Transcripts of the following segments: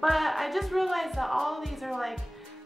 But I just realized that all these are like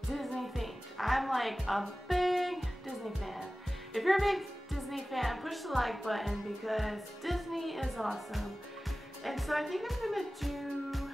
Disney themed. I'm like a big Disney fan. If you're a big Disney fan, push the like button because Disney is awesome. And so I think I'm gonna do,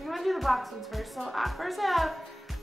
I'm gonna do the box ones first. So uh, first I have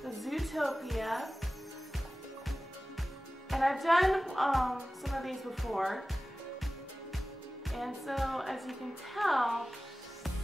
the Zootopia. And I've done um, some of these before. And so as you can tell,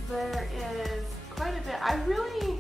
there is quite a bit. I really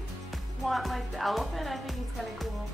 want like the elephant. I think he's kind of cool.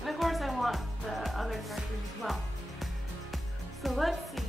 And of course I want the other characters as well. So let's see.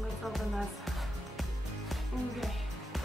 Let's open this. Okay.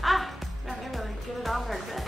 Ah! Maybe I'll get it on there good.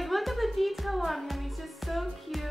Like, look at the detail on him. He's just so cute.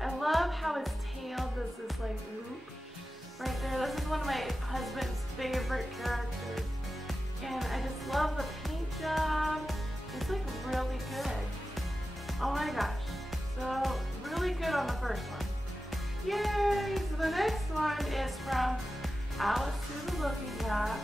I love how his tail does this like loop right there. This is one of my husband's favorite characters. And I just love the paint job. It's like really good. Oh my gosh. So really good on the first one. Yay! So the next one is from Alice Through the Looking Glass.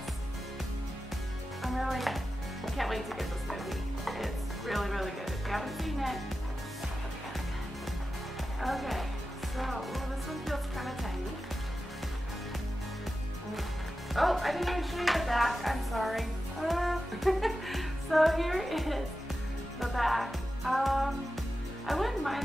I'm really, I can't wait to get this movie. It's really, really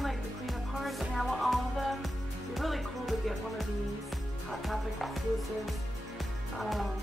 like the of Hearts and I want all of them. It'd be really cool to get one of these Hot Topic exclusives. Um,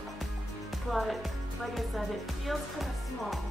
but like I said, it feels kind of small.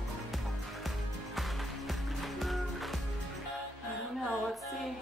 I don't know. Let's see.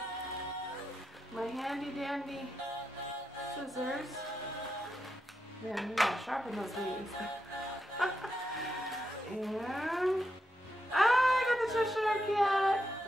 My handy dandy scissors. Man, we gotta sharpen those things. and ah, I got the Cheshire Cat.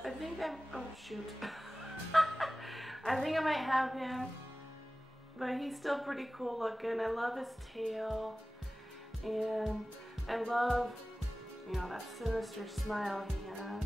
I think I'm. Oh shoot. I think I might have him, but he's still pretty cool looking. I love his tail, and I love, you know, that sinister smile he has.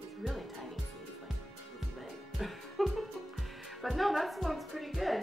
He's really tiny, so he's like, big. but no, that one's pretty good.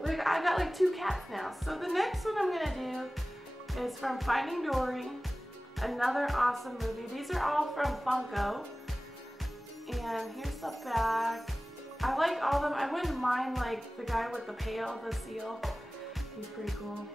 Like I got like two cats now. So the next one I'm gonna do is from Finding Dory. Another awesome movie. These are all from Funko. And here's the back. I like all of them. I wouldn't mind like the guy with the pail, the seal. He's pretty cool.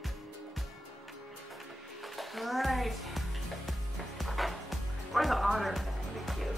Alright. Or the otter. Pretty cute.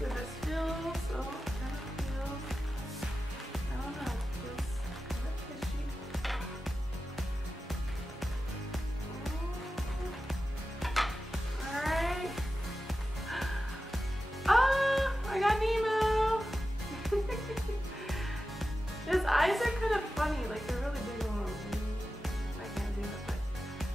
So this feels, oh,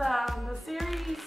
um, the series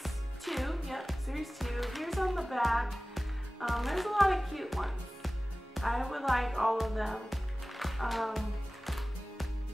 two. Yep, series two. Here's on the back. Um, there's a lot of cute ones. I would like all of them. Um,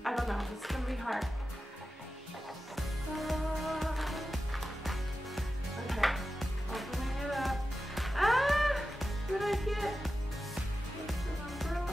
I don't know. This is gonna be hard. Uh, okay, opening it up. Ah, did I get?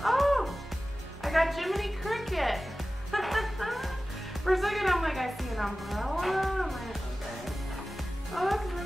Oh, I got Jiminy Cricket. For a second, I'm like, I see an umbrella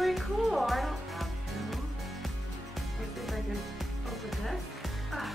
really cool. I don't have them. Let's see if I can open this. Ah.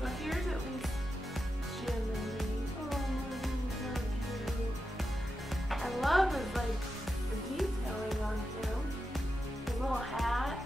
So here's at least Jiminy. Oh, so cute. I love his like the detailing on him. His little hat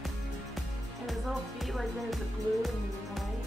and his little feet, like there's a blue and white.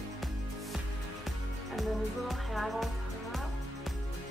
And then his little hat on top.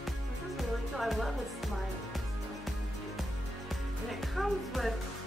This is really cool. I love his smile. And it comes with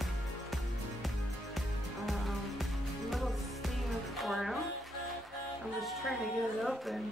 um, a little stand for him. I'm just trying to get it open.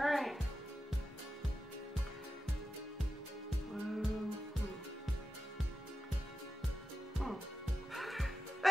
Alright. Um, hmm.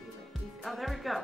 Easy. Oh, there we go.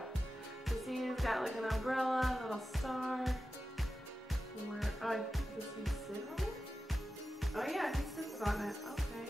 So see, he's got like an umbrella, a little star. Where, oh, does he sit on it? Oh yeah, he sits on it. Okay.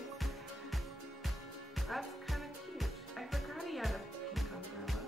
That's kind of cute. I forgot he had a pink umbrella.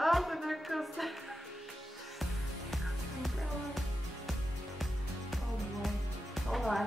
Oh, and there goes the boy.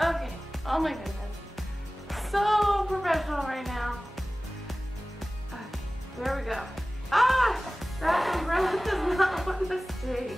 Okay. Oh my goodness. So professional right now. Okay. There we go. Ah! That umbrella does not want to stay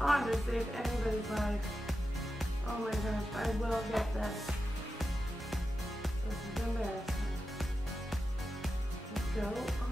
on to save anybody's life. Oh my gosh, I will get this. This is embarrassing. Let's go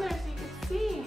there so you can see.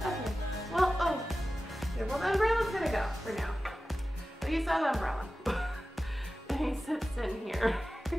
Okay, well, oh. Okay, well, the umbrella's gonna go for now. But you saw the umbrella. and he sits in here.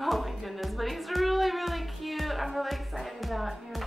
oh my goodness, but he's really, really cute. I'm really excited about him.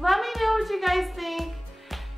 Let me know what you guys think.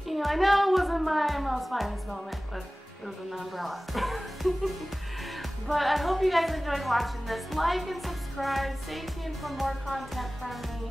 You know, I know it wasn't my most finest moment with, with an umbrella. but I hope you guys enjoyed watching this. Like and subscribe. Stay tuned for more content from me.